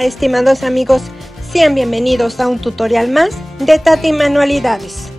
Estimados amigos, sean bienvenidos a un tutorial más de Tati Manualidades.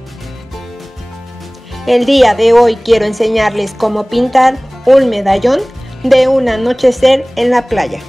El día de hoy quiero enseñarles cómo pintar un medallón de un anochecer en la playa.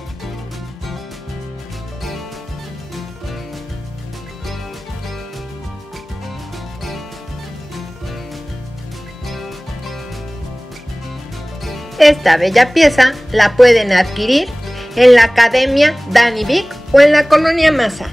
Esta bella pieza la pueden adquirir en la Academia Danny Vic o en la Colonia Masa.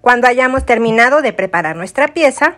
Cuando hayamos terminado de preparar nuestra pieza,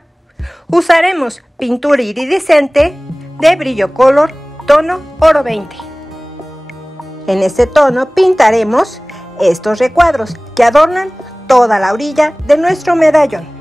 usaremos pintura iridiscente de brillo color tono oro 20. En este tono pintaremos estos recuadros que adornan toda la orilla de nuestro medallón.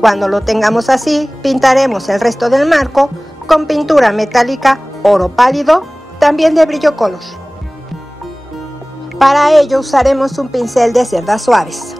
Cuando lo tengamos así, pintaremos el resto del marco con pintura metálica oro pálido, también de brillo color. Para ello usaremos un pincel de cerdas suaves.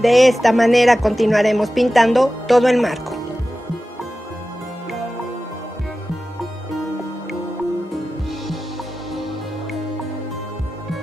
De esta manera continuaremos pintando todo el marco.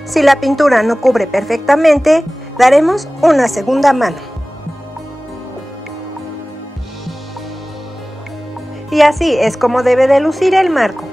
Si la pintura no cubre perfectamente, daremos una segunda mano. Y así es como debe de lucir el marco.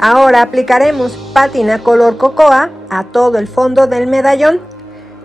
Ahora aplicaremos pátina color cocoa a todo el fondo del medallón,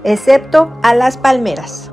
excepto a las palmeras.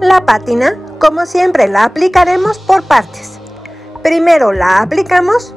La pátina, como siempre, la aplicaremos por partes. Primero la aplicamos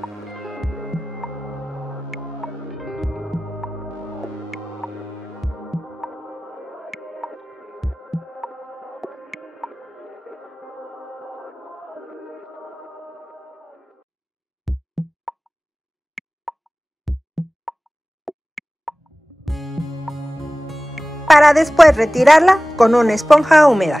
para después retirarla con una esponja húmeda.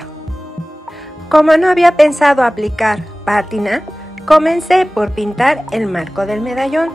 Como no había pensado aplicar pátina, comencé por pintar el marco del medallón,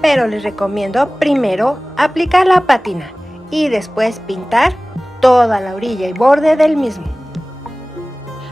pero les recomiendo primero aplicar la pátina y después pintar toda la orilla y borde del mismo.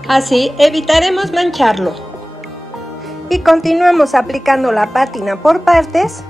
Así evitaremos mancharlo. Y continuamos aplicando la pátina por partes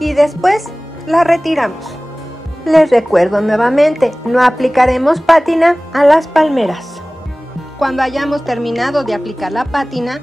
y después la retiramos. Les recuerdo nuevamente, no aplicaremos pátina a las palmeras. Cuando hayamos terminado de aplicar la pátina,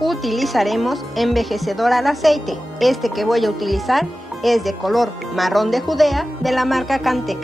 utilizaremos envejecedor al aceite. Este que voy a utilizar es de color marrón de Judea de la marca Cantec.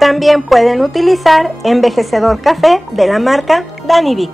También pueden utilizar envejecedor café de la marca Danivic.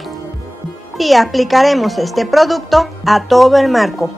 Y aplicaremos este producto a todo el marco.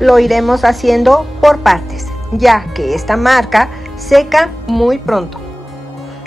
Lo iremos haciendo por partes ya que esta marca seca muy pronto.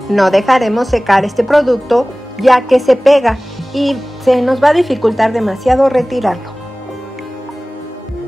No dejaremos secar este producto ya que se pega y se nos va a dificultar demasiado retirarlo.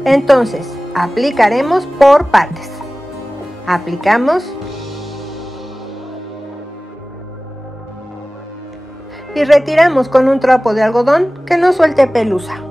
Entonces, aplicaremos por partes. Aplicamos y retiramos con un trapo de algodón que no suelte pelusa.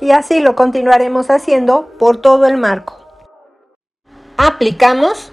Y así lo continuaremos haciendo por todo el marco. Aplicamos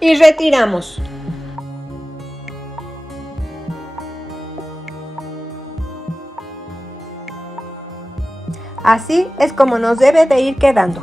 y retiramos. Así es como nos debe de ir quedando.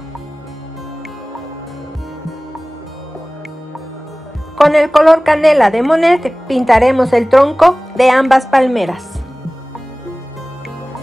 Con el color canela de Monet pintaremos el tronco de ambas palmeras.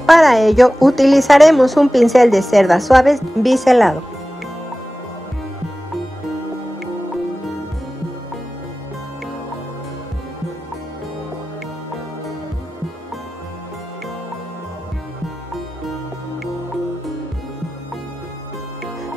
Para ello utilizaremos un pincel de cerdas suaves biselado.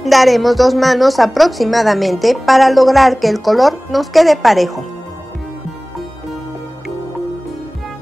Daremos dos manos aproximadamente para lograr que el color nos quede parejo.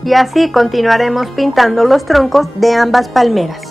Y así continuaremos pintando los troncos de ambas palmeras.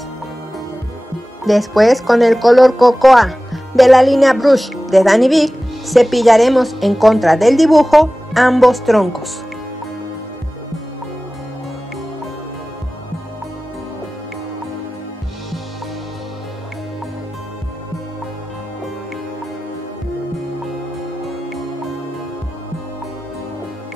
Después con el color cocoa de la línea brush de Danny Big cepillaremos en contra del dibujo ambos troncos.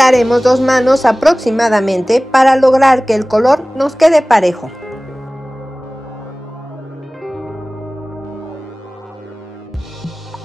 Daremos dos manos aproximadamente para lograr que el color nos quede parejo.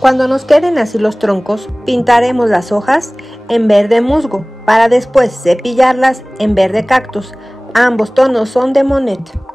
Cuando nos queden así los troncos, pintaremos las hojas en verde musgo para después cepillarlas en verde cactus. Ambos tonos son de Monet.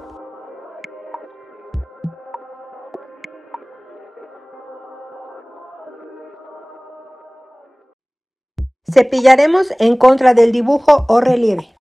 Cepillaremos en contra del dibujo o relieve.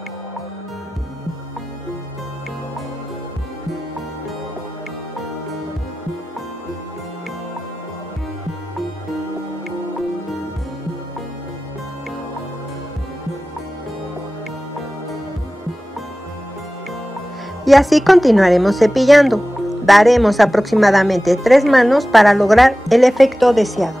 Y así continuaremos cepillando. Daremos aproximadamente tres manos para lograr el efecto deseado.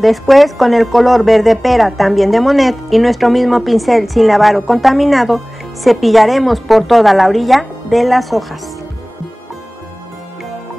Después con el color verde pera también de Monet y nuestro mismo pincel sin lavar o contaminado, cepillaremos por toda la orilla de las hojas.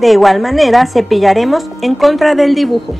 De igual manera cepillaremos en contra del dibujo.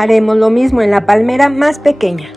Haremos lo mismo en la palmera más pequeña.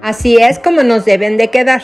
Así es como nos deben de quedar.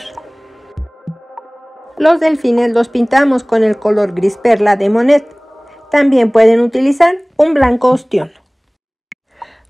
Los delfines los pintamos con el color gris perla de Monet. También pueden utilizar un blanco ostión.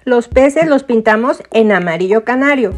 Los peces los pintamos en amarillo canario,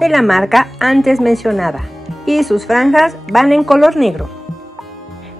de la marca antes mencionada, y sus franjas van en color negro.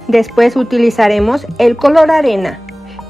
Después utilizaremos el color arena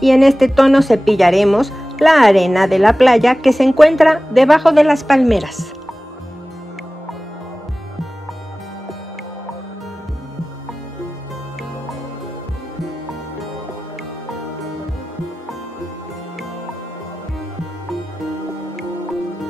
y en este tono cepillaremos la arena de la playa que se encuentra debajo de las palmeras.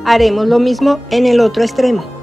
Haremos lo mismo en el otro extremo.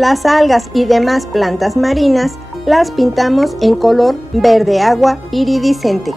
Las algas y demás plantas marinas las pintamos en color verde agua iridiscente.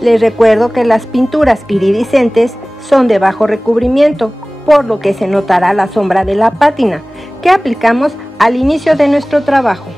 Les recuerdo que las pinturas iridiscentes son de bajo recubrimiento, por lo que se notará la sombra de la pátina que aplicamos al inicio de nuestro trabajo.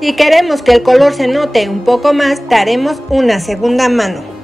Si queremos que el color se note un poco más, daremos una segunda mano.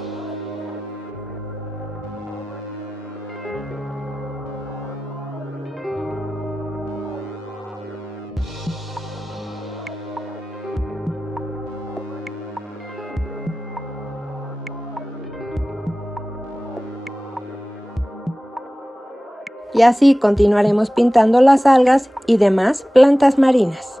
y así continuaremos pintando las algas y demás plantas marinas.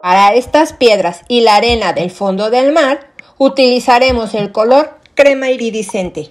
Para estas piedras y la arena del fondo del mar utilizaremos el color crema iridiscente.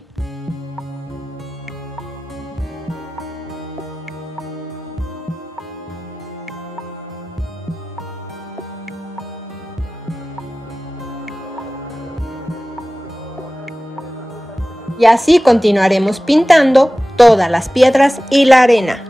Y así continuaremos pintando todas las piedras y la arena.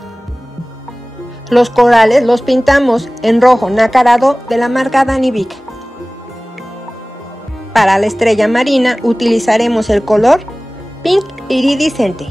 Los corales los pintamos en rojo nacarado de la marca Danivic. Para la estrella marina utilizaremos el color Pink Iridiscente.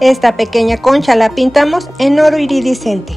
Esta pequeña concha la pintamos en oro iridiscente.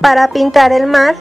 Para pintar el mar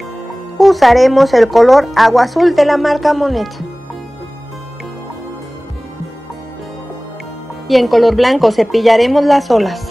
usaremos el color agua azul de la marca Monet. Y en color blanco cepillaremos las olas.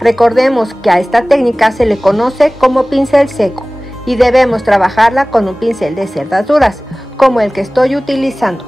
Recordemos que a esta técnica se le conoce como pincel seco y debemos trabajarla con un pincel de cerdas duras, como el que estoy utilizando.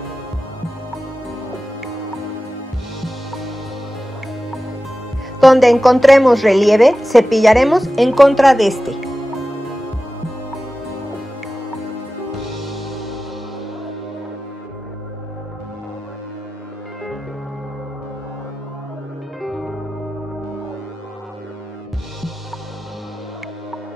Donde encontremos relieve, cepillaremos en contra de este.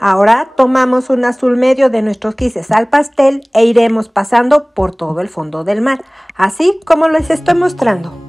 Ahora tomamos un azul medio de nuestros quises al pastel e iremos pasando por todo el fondo del mar, así como les estoy mostrando.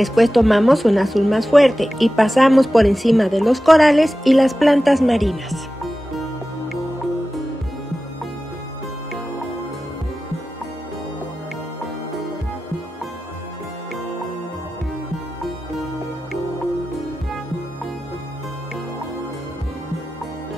Después tomamos un azul más fuerte y pasamos por encima de los corales y las plantas marinas.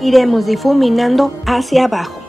Iremos difuminando hacia abajo.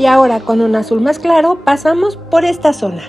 Y ahora con un azul más claro pasamos por esta zona.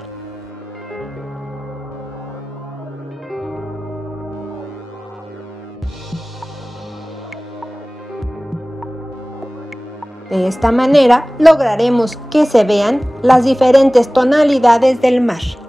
De esta manera lograremos que se vean las diferentes tonalidades del mar.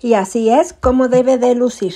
Y así es como debe de lucir.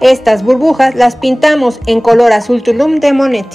Estas burbujas las pintamos en color azul tulum de Monet.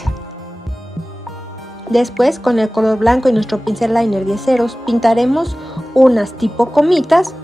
Después con el color blanco y nuestro pincel liner 10 ceros pintaremos unas tipo comitas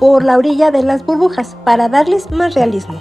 por la orilla de las burbujas para darles más realismo.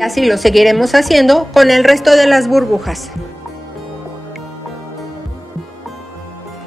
Así lo seguiremos haciendo con el resto de las burbujas.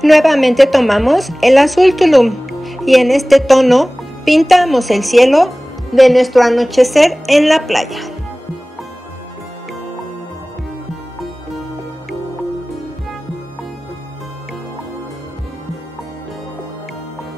Nuevamente tomamos el azul Tulum y en este tono pintamos el cielo de nuestro anochecer en la playa.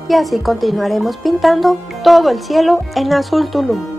Y así continuaremos pintando todo el cielo en azul Tulum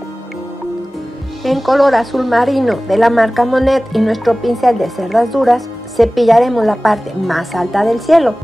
en color azul marino de la marca Monet y nuestro pincel de cerdas duras, cepillaremos la parte más alta del cielo,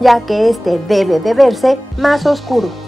ya que este debe de verse más oscuro.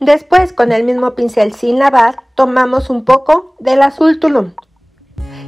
Después, con el mismo pincel sin lavar, tomamos un poco del azul tulum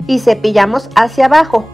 y cepillamos hacia abajo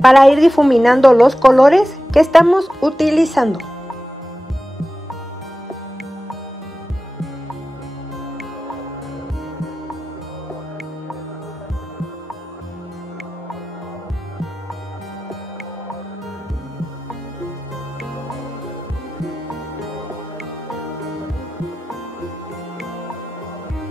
para ir difuminando los colores que estamos utilizando.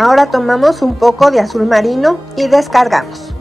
Ahora tomamos un poco de azul marino y descargamos.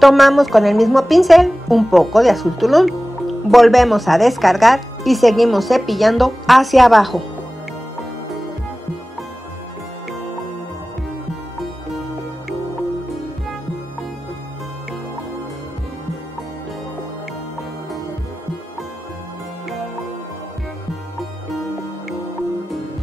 Tomamos con el mismo pincel un poco de azul tulum. Volvemos a descargar y seguimos cepillando hacia abajo.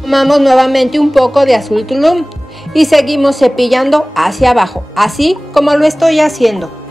Tomamos nuevamente un poco de azul tulum y seguimos cepillando hacia abajo, así como lo estoy haciendo.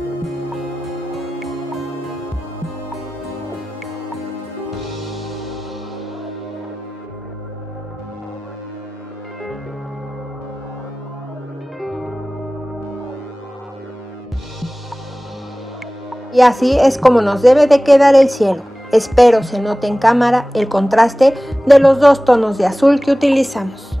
Así es como nos debe de quedar el cielo. Espero se note en cámara el contraste de los dos tonos de azul que utilizamos.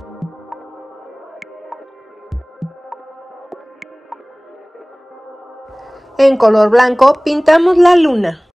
En color blanco pintamos la luna.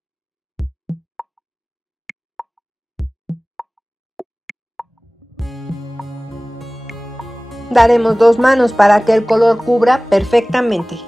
Daremos dos manos para que el color cubra perfectamente.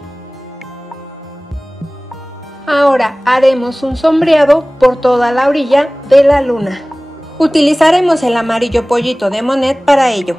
Ahora haremos un sombreado por toda la orilla de la luna. Utilizaremos el amarillo pollito de Monet para ello.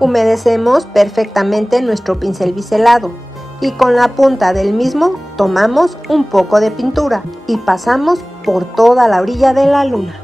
Humedecemos perfectamente nuestro pincel biselado y con la punta del mismo tomamos un poco de pintura y pasamos por toda la orilla de la luna.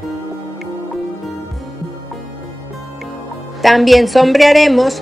También sombrearemos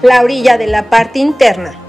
la orilla de la parte interna.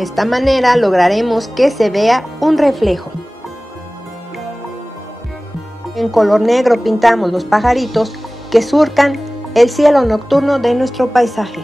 De esta manera lograremos que se vea un reflejo. En color negro pintamos los pajaritos que surcan el cielo nocturno de nuestro paisaje.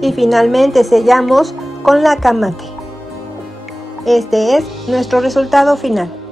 Y finalmente sellamos con la camate. Este es nuestro resultado final.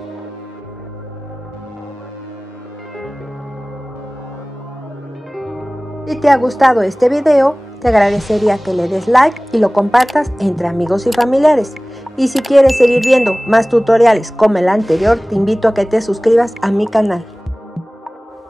Te ha gustado este video, te agradecería que le des like y lo compartas entre amigos y familiares. Y si quieres seguir viendo más tutoriales como el anterior, te invito a que te suscribas a mi canal.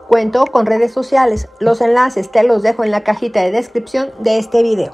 Cuento con redes sociales, los enlaces te los dejo en la cajita de descripción de este video.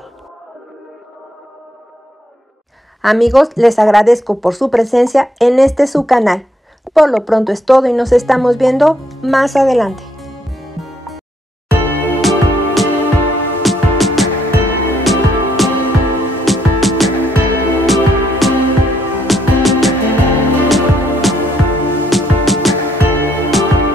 Amigos, les agradezco por su presencia en este su canal. Por lo pronto es todo y nos estamos viendo más adelante.